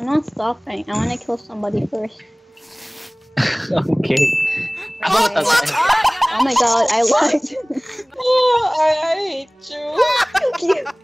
I'm not stopping. I want to kill somebody first. okay. Ako What? tatay. Oh, oh my god, I lied. Oh, I, I hate you. Cute.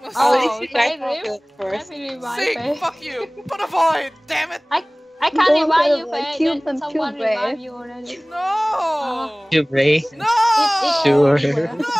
Oh, At Oh, least you okay, guys Rip. first. Let me revive Sing, fuck you. Put a void. Damn it. I I can't Don't revive kill you, me. Faye. Cube Did them, someone cube, Ray. revive you already? No. You Ray. No. It- it- Sure. No.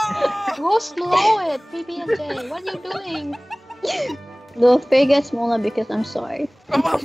Go slow it, PB&J. What are you doing? The Faye gets smaller because I'm sorry. what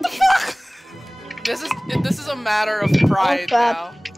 the fuck? This is this is a matter of pride oh, crap. now.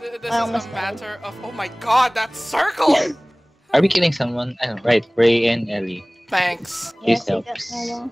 This I is almost a died. matter of oh my god, that circle. Are we killing someone? I know, right. Ray and Ellie. Thanks. Please Yes, you help. get smaller.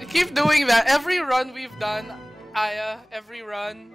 You keep doing that. Every run we've done, Aya, every run,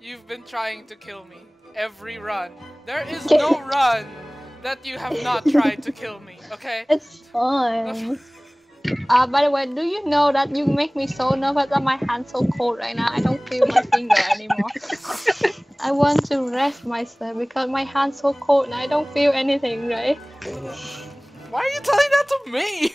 you've been trying to kill me. Every run. There is no run that you have not tried to kill me, okay? It's fun. Uh, by the way, do you know that you make me so nervous that my hand's so cold right now? I don't feel my finger anymore. I want to rest myself because my hand's so cold and I don't feel anything, right? Why are you telling that to me?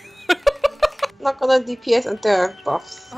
Not gonna DPS until I have buffs.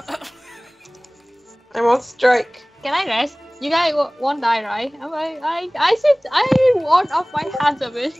I'm on strike. Can I rest? You guys w- won't die, right? I, I, I sit, I want off my hands a bit.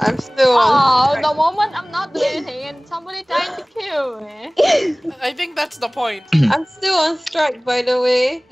I'm still Oh, the moment I'm not doing anything and somebody trying to kill me. I think that's the point. I'm still on strike, by the way.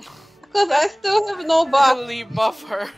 Because I still have no buff. Fully buff her.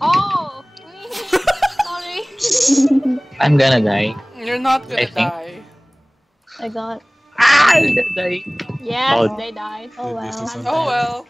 Oh, sorry. I'm gonna die. You're not gonna I think- die. I got. Ah! I'm gonna die. Yes, Oh. they died. Oh This is wow. something. Oh well.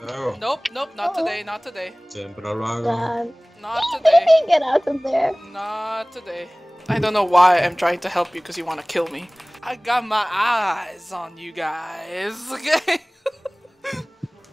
Oh, Nope, nope, not today, not today. temporary. God. Not today. Get out of there. Not today. I don't know why I'm trying to help you because you want to kill me. I got my eyes on you guys, okay?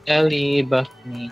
Ellie, buff me.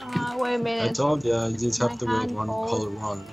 Uh, wait a I minute. I told ya, you just have My to wait one cold. whole run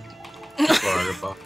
for a buff.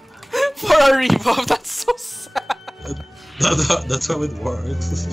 For a rebuff, that's so sad. That- That's how it works.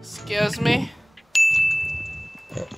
Excuse me.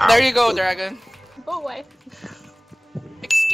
There you go, dragon. Go away.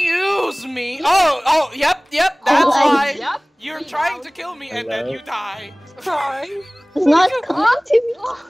Excuse me. Oh, oh, yep, yep, that's Oh, why. Yep. You're we trying know. to kill me and then you die. Sorry. It's not coming to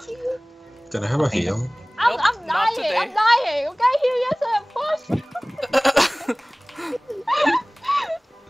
me. Can I have a heal? I'm, Nope, I'm not dying. today. I'm dying. Okay, here, yes, I push.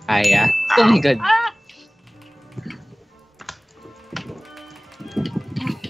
Ah, yeah. Oh my god. Ah,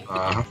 Uh,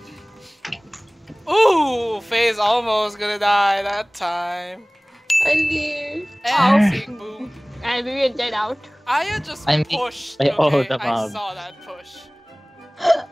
Ooh, Faye's almost gonna die that time. I leave. And see, boom. and we will get out. Aya just I'm- pushed. I- oh, okay? the I saw that push.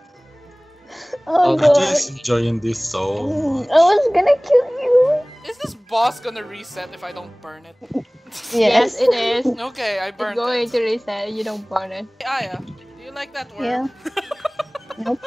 Oh Oh, I'm god. just enjoying this so much. I was gonna kill you. Is this boss gonna reset if I don't burn it? Yes, it is. Okay, I It's burned going it. to reset. You don't burn it. Hey, Aya, do you like that word? Yeah. Nope.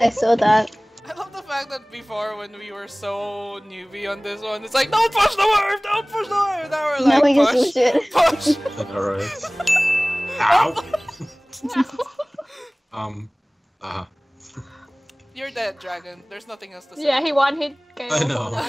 I saw that. I love the fact that before when we were so newbie on this one, it's like don't push the word, don't push the word. Now we're now we like can push, switch it. push. Alright. Ow! um, uh, You're dead, dragon. There's nothing else to say. Yeah, he one hit KO. I know.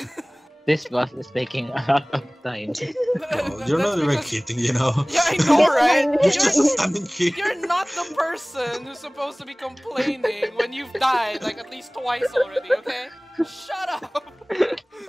This boss is taking a lot of time. well, you're That's not even because- kidding, you know? Yeah, I know, right? You're You're, just standing here. you're not the person who's supposed to be complaining when you've died like at least twice already. Okay? Shut up.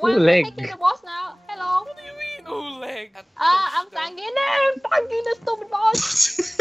Well, I'm taking the boss now. Hello. What do you mean, Oleg? Ah, I'm tanking him. Tanking the stupid boss.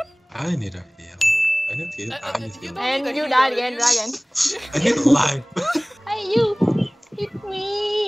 I need a heal. I need heal. Uh, I uh, need heal. and you healer, died again, you- dragon. I need life. Hey, you. Hit me.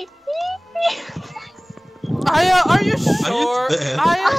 Aya, are you sure? dead? Aya,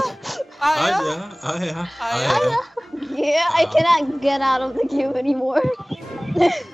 Aya, yeah, yeah, ah, Aya? yeah. Yeah, I cannot get out of the cube anymore.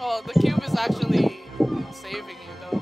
Oh, the cube is actually saving you though.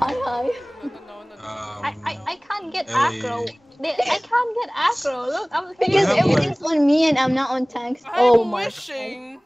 Hi, hi. No, no, no, no. Um, I, I, I can't get Ellie. aggro. They- I can't get aggro. Look, I'm Because Yeah, hitting on me and I'm not on tanks. I'm Oh my wishing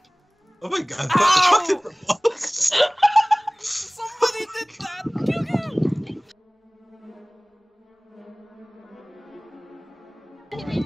oh my god, Ow! Hit me.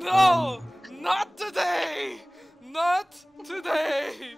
No! um! Not today! Not today!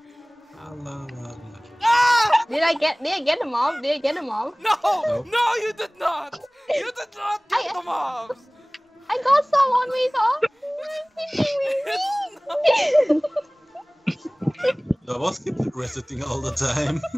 la, la, la. Ah! Did I get? Did I get the mob? Did I get the mob? No, No. no, you did not. You did not I- get the mobs. I got some on me, It's not. was boss keeps resetting all the time.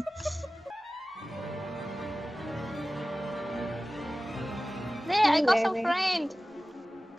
There, I got some friend.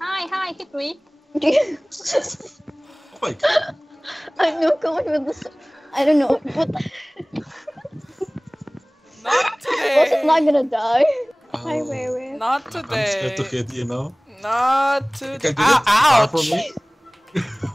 Hi, hi, hit me. oh my god. I'm not going with this. I don't know. What? Not Boss is today. not gonna die. Hi, Oh, where, where? Not I'm scared to today. hit you know. Not Can today. you get far from Ouch!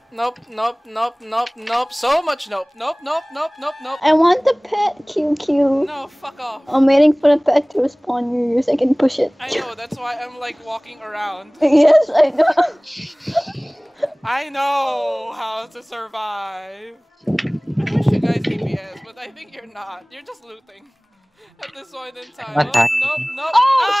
Nope, nope, nope, nope, nope. So much nope. Nope, nope, nope, nope, nope. I want the pet QQ. No, fuck off. I'm waiting for the pet to respawn you so I can push it. I know, that's why I'm like walking around. yes, I know. I know how to survive. I wish you guys DPS, but I think you're not. You're just looting. At this point in time. Nope, Attack. nope, nope. Oh ah!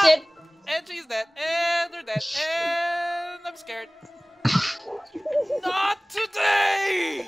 shit! And she's dead. And they're dead. And I'm scared. Not today!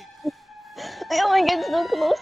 Oh my god, so close.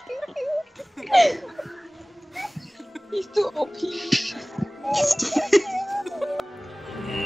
QQ. He's too OP.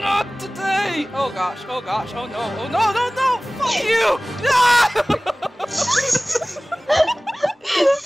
Not today! Oh gosh, oh gosh, oh no, oh no, no, no! Fuck you! No!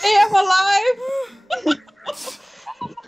Hey, I'm alive!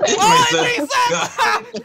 Oh, Reset. it reset!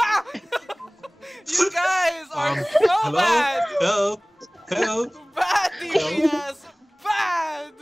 you guys are Um, so hello? bad! Help! Help! Bad yes! Bad!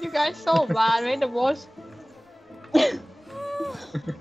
You guys so bad, right? The boss.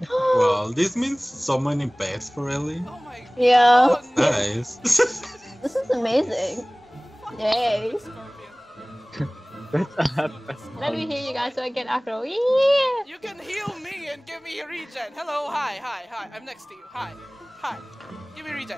Well, this means so many pets for Ellie. Oh my yeah, god! no. Nice. this is amazing. Yay. Scorpion. That's a happen. Let me hear you guys so I get aggro. Yeah. You can heal me and give me a regen. Hello, hi, hi, hi. I'm next to you. Hi, hi. Give me regen.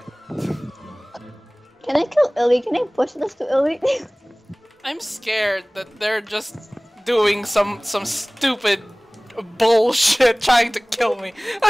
Can I kill Illy? Can I push this to Illy? I'm scared that they're just doing some some stupid bullshit trying to kill me.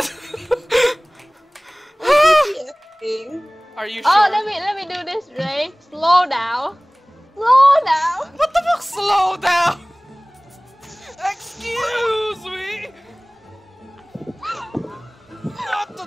Are you oh, sure? Oh, let me let me do this, Ray. Slow down. Slow down. What the fuck? Slow down! Excuse me!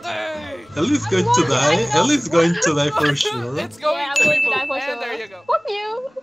Not today! Ellie's going to die. Ellie's going to die for sure. It's going yeah, to I'm going to die boom. for And sure. there you go. Fuck you.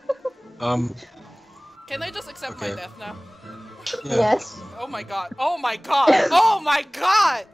Um, Can I just accept my death now? yeah. yes. Oh my god. Oh my god. Oh my god!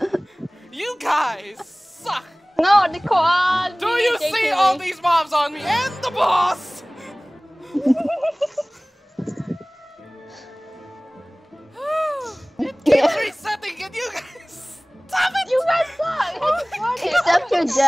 you guys suck! No, the koala. Do you see all these mobs on me and the boss?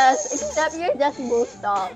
Except your death. Except your death will stop.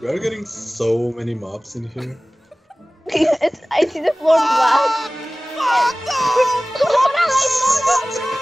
We are getting so many mobs in here. it's, I see the floor black. Fuck no! Slow down, I slow down.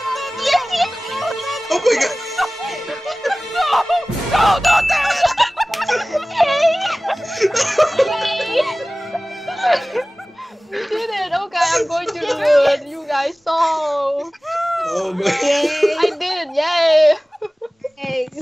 Yes, yes. Oh my god! No! No, no, damn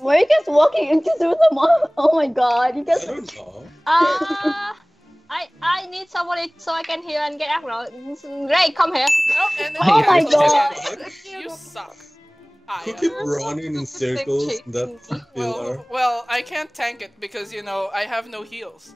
Where are you guys walking into through the mall? Oh my god, you I guys. don't know. Uh, I I need somebody so I can heal and get aggro. Ray, come here. Oh, Oh my guys god. again. You suck. You keep running in circles that pillar. Well, well, I can't tank it because you know I have no heals.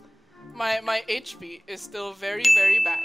My my HP is still very very bad.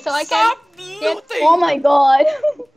So I can. Stop looting, Oh my god.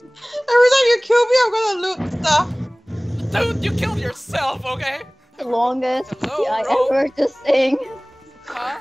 Every time you kill me, I'm gonna loot stuff. dude! You killed yourself, okay? the longest Hello, GTI bro. ever, just saying. Huh?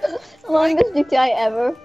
The longest GTI ever.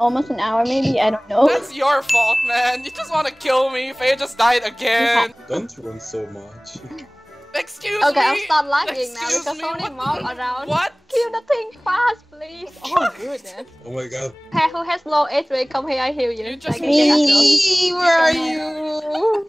Almost an hour maybe, I don't know. That's your fault, man. You just want to kill me. Faye just died again. Don't run so much. Excuse Okay, me. I'll start lagging now Excuse because me, so many what mobs the- around. What? Kill the thing fast, please. Oh goodness. Oh my god. Hey, who has low HP rate? Come here, I heal you. You just can get aggro. Me, where are you?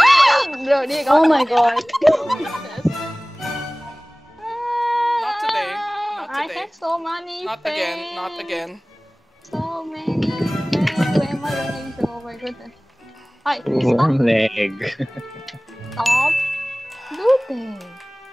Ah! Bro, dear God. Oh my god. Not today. Not I have so many Not again. Not again. So many friends. Where am I running to? Oh my goodness. Hi, Warm leg. stop. Do this.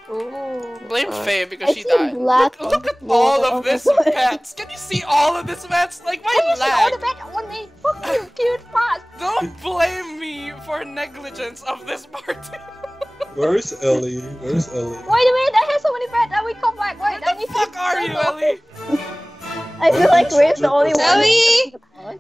Oh, Blame God. Faye because I she see died. black Look, look at all of this wall. pets. Can you see all of this pets? Like my Can you see all the bed on me? Fuck you, cute fast. Don't blame me for negligence of this party. Where's Ellie? Where's Ellie? Wait a minute, I have so many beds. I will come back. Wait, Where I the need fuck to. are you, Ellie? I feel like we're the only one. Ellie!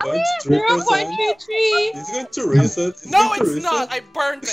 That's three Zero point percent. three three. He's going to reset. He's No, going to it's reset. not. I burned it.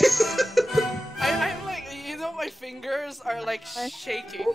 I, I'm like, you know, my fingers are like shaking.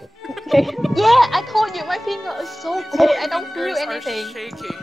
Okay. Yeah, I told you, my finger is so cold. I don't feel Fingers are anything. shaking.